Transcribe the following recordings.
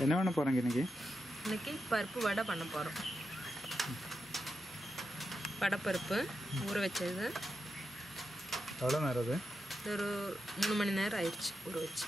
என்ன பண்ண போகிறேங்க இன்னைக்கு? இன்னைக்கு பருப்பு வடை பண்ண போகிறோம் வடைப்பருப்பு ஊற வச்சது. எவ்வளோ நேரம் அது? ஒரு மூணு மணி நேரம் ஆயிடுச்சு ஊற வச்சு.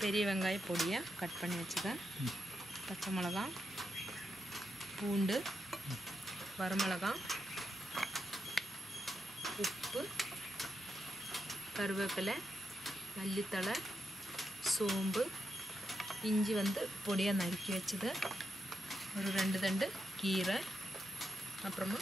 பெரிய வெங்காய பொடியை கட் பண்ணி வச்சுக்கேன் பச்சை மிளகாய் பூண்டு வரமிளகாய் உப்பு கருவேப்பிலை மல்லித்தழை சோம்பு இஞ்சி வந்து பொடியாக நறுக்கி வச்சது. ஒரு ரெண்டு தண்டு கீரை அப்புறமா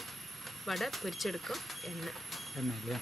வடை பொரிச்செடுக்கும் எண்ணெய். என்ன இல்லையா?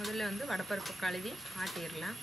முதல்ல வந்து வடைப்பருப்பு கழுவி ஆட்டிடலாம்.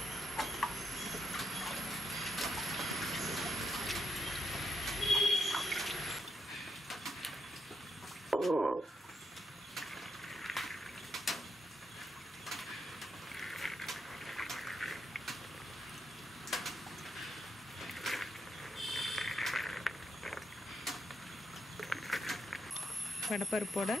கடப்பருப்போட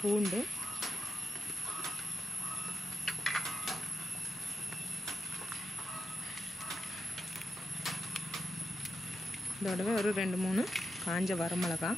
பூண்டு. இதோடவே ஒரு ரெண்டு மூணு காஞ்ச வரமிளகா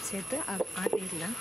சேர்த்து ஆ- ஆட்டிடலாம்.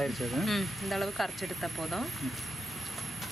ஆயிடுச்சு ம் இந்த அளவுக்கு அரைச்செடுத்தா போதும்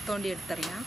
தோண்டி எடுத்துடலாம்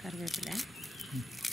கருவேப்பிலை Mm-hmm.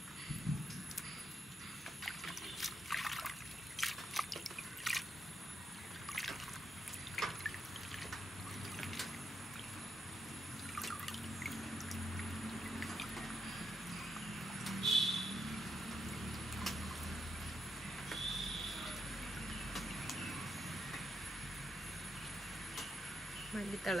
മല്ലിത്തള.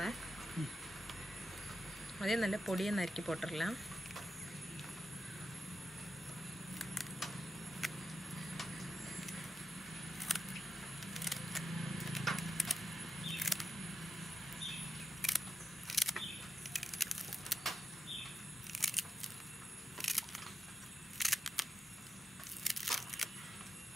അതേ നല്ല പൊടിയെന്നായിരിക്കും നറുക്കി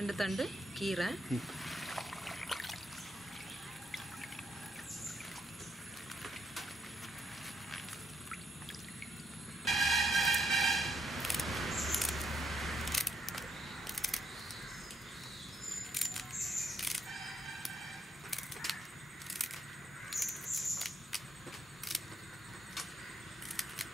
ரெண்டு தண்டு கீரை.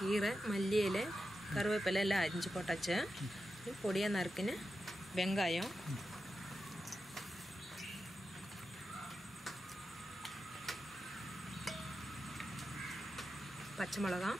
கீரை மல்லி இலை கருவேப்பிலை எல்லாம் அரிஞ்சு போட்டாச்சு. பொடியாக நறுக்குன்னு வெங்காயம். பச்சை மிளகா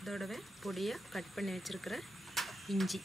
இதோடவே பொடியாக கட் பண்ணி வச்சுருக்கிற இஞ்சி.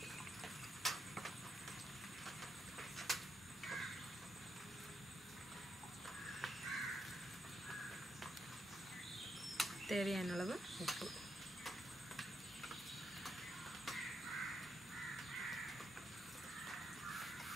தேவையான அளவு உப்பு.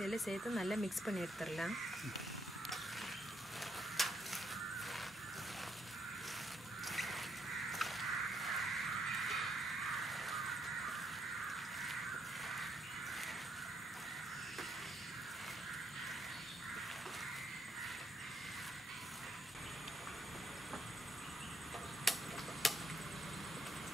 இதில் சேர்த்து நல்லா மிக்ஸ் பண்ணி எடுத்துடலாம்.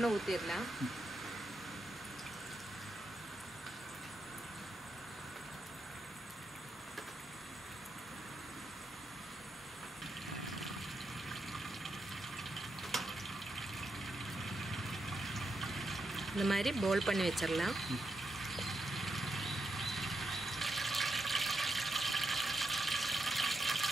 எண்ணெய் ஊற்றிடலாம் இந்த மாதிரி போல் பண்ணி வச்சிடலாம்.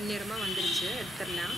பொன்னிறமாக வந்துருச்சு எடுத்துடலாம்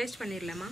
டேஸ்ட் பண்ணிடலாமா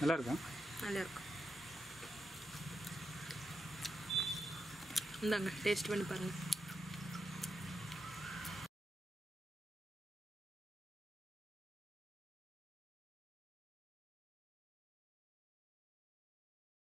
நல்லா இருக்கா நல்லா இருக்கும் இந்தாங்க டேஸ்ட் பண்ணி பாருங்கள்